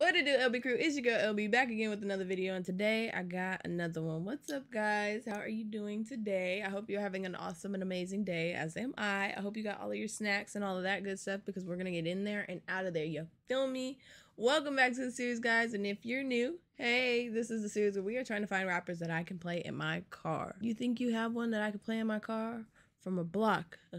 What it do, LB crew? It's your girl LB back again with another video, and today I got another one. What's up, guys? How are you doing today? I hope you're having an awesome and amazing day, as am I. I hope you got all of your snacks and all of that good stuff because we're gonna get in there and out of there. You feel me? Welcome back to the series, guys. And if you're new, hey, this is the series where we are trying to find rappers that I can play in my car. You think you have one that I can play in my car? From a block, a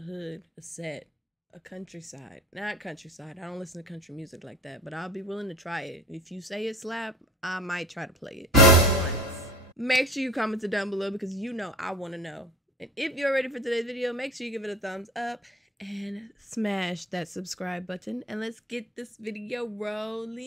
hood, a set, a countryside. Not countryside. I don't listen to country music like that, but I'll be willing to try it. If you say it slap, I might try to play it once. Make sure you comment it down below because you know I want to know. And if you're ready for today's video, make sure you give it a thumbs up and smash that subscribe button and let's get this video rolling.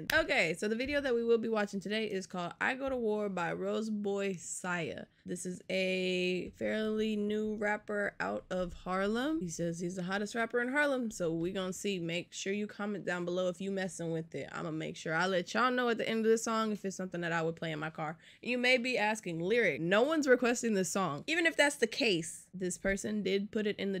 Okay, so the video that we will be watching today is called I Go to War by Rose Boy Saya. This is a fairly new rapper out of Harlem. He says he's the hottest rapper in Harlem, so we gonna see. Make sure you comment down below if you messing with it. I'm gonna make sure I let y'all know at the end of the song if it's something that I would play in my car. You may be asking, lyric, no one's requesting this song. Even if that's the case, this person did put it in the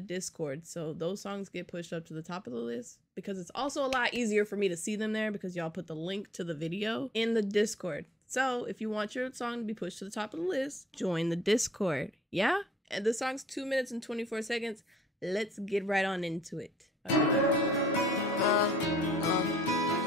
Discord, so those songs get pushed up to the top of the list because it's also a lot easier for me to see them there because y'all put the link to the video in the Discord. So if you want your song to be pushed to the top of the list, join the Discord. Yeah? And the song's two minutes and 24 seconds. Let's get right on into it. Uh,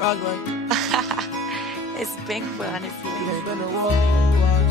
um, it's Big Fun if you It's been a war, was.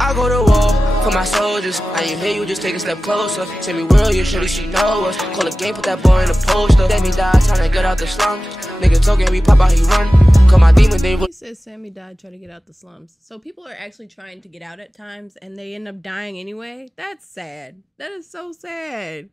I go to war for my soldiers. I ain't hear you, just take a step closer. Tell me where you surely she know us. Call a game, put that boy in a poster. Let me die, trying to get out the slums. Nigga talking, we pop out, he run. Call my demon, they He says Sammy died trying to get out the slums. So people are actually trying to get out at times and they end up dying anyway. That's sad. That is so sad.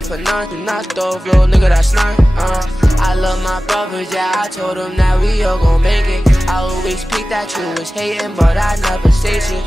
for. Do not throw flow, nigga, that's none. Uh, I love my brothers, yeah, I told them that we all gon' make it. I always peek that you was hating, but I never say shit.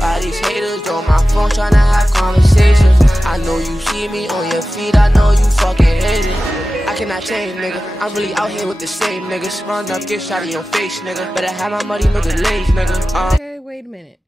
Why these haters on my phone tryna have conversations? I know you see me on your feet, I know you fucking hate it. I cannot change, nigga. I'm really out here with the same niggas. Run up, get shot in your face, nigga. Better have my money, nigga, lays, nigga. Uh, Hey, wait a minute.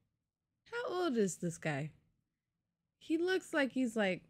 How old is this guy? He looks like he's like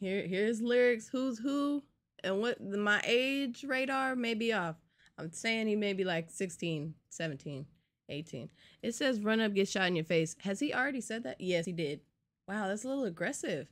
here here's lyrics, who's who, and what my age radar may be off. I'm saying he may be like 16, 17, 18. It says run up, get shot in your face. Has he already said that? Yes, he did. Wow, that's a little aggressive.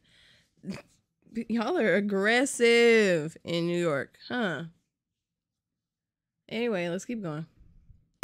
Y'all are aggressive in New York, huh? Anyway, let's keep going.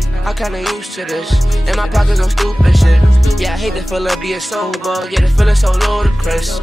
I kinda used to this. In my pockets, I'm stupid shit. Yeah, I hate the feeling of being sober. Yeah, the feeling so ludicrous.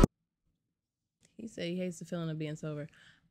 He said he hates the feeling of being sober.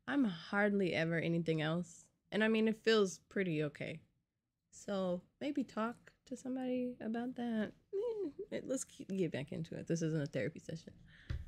I'm hardly ever anything else. And I mean, it feels pretty okay. So maybe talk to somebody about that. Eh, Let's keep, get back into it. This isn't a therapy session.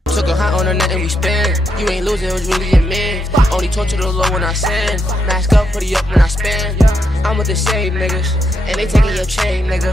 Took a hot on the net and we spin. You ain't losing, it was really a man. Only talk to the low when I send. Mask up, it up when I spend. I'm with the same niggas, and they taking your chain, nigga.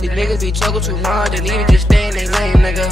These niggas be juggle too hard, they need to just stay in they lane, nigga.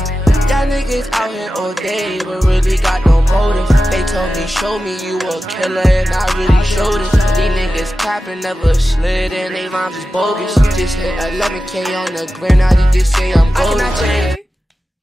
Y'all niggas out here all day, but really got no motive. They told me, show me you a killer, and I really showed it. These niggas capping, never slid, and they rhymes is bogus. Just hit 11k on the gram, now they just say I'm golden.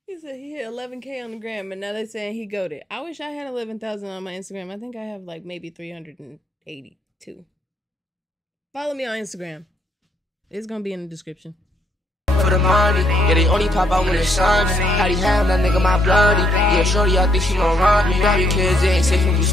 He said he hit 11k on the gram, and now they're saying he goaded. I wish I had 11,000 on my Instagram. I think I have like maybe 382. Follow me on Instagram. It's gonna be in the description. for the money. Yeah, they only pop out when it's sunny. How they have that nigga my bloody. Yeah, shorty, I think she gon' run me. Now you kids ain't safe from you.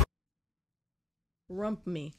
rump me.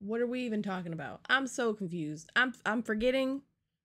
What are we even talking about? I'm so confused. I'm I'm forgetting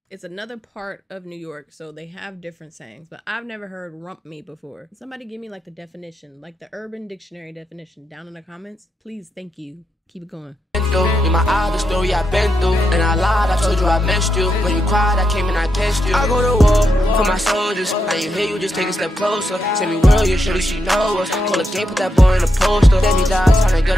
it's another part of New York, so they have different sayings, but I've never heard rump me before. Somebody give me like the definition, like the urban dictionary definition down in the comments. Please, thank you. Keep it going. Through. In my the story I've been through. And I lied, I told you I missed you. When you cried, I came and I kissed you. I go to war for my soldiers. I ain't hear you, just take a step closer. Tell me where you surely she know us. Call a game, put that boy in a poster. Let me die, trying to get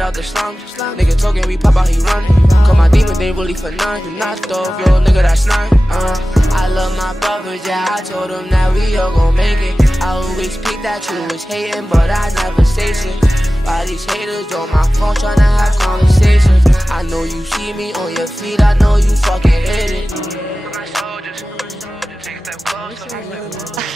out the slums. Nigga talking, we pop out, he run. Call my demon, they really for none. Do not throw, yo, nigga, that's none. Uh, I love my brothers, yeah, I told them that we all gon' make it. I always peek that you was hating, but I never say shit. Why these haters on my phone tryna have conversations? I know you see me on your feet, I know you fucking hit it.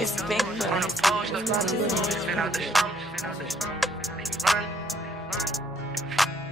It's Big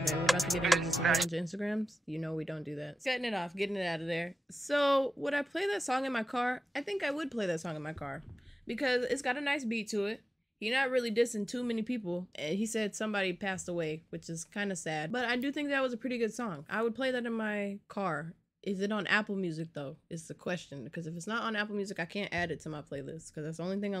Okay, we're about to get into some random Instagrams. You know we don't do that. Getting it off, getting it out of there. So, would I play that song in my car? I think I would play that song in my car because it's got a nice beat to it. You're not really dissing too many people. And he said somebody passed away, which is kind of sad. But I do think that was a pretty good song. I would play that in my car. Is it on Apple Music though? Is the question. Because if it's not on Apple Music, I can't add it to my playlist because that's the only thing I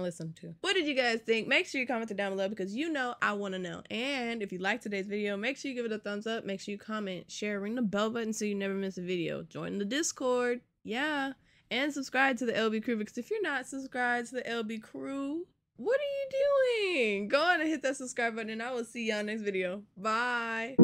listen to. What did you guys think? Make sure you comment it down below because you know I want to know. And if you like today's video, make sure you give it a thumbs up. Make sure you comment, share, ring the bell button so you never miss a video. Join the Discord. Yeah. And subscribe to the LB crew because if you're not subscribed to the LB crew, what are you doing? Go on and hit that subscribe button and I will see y'all next video. Bye.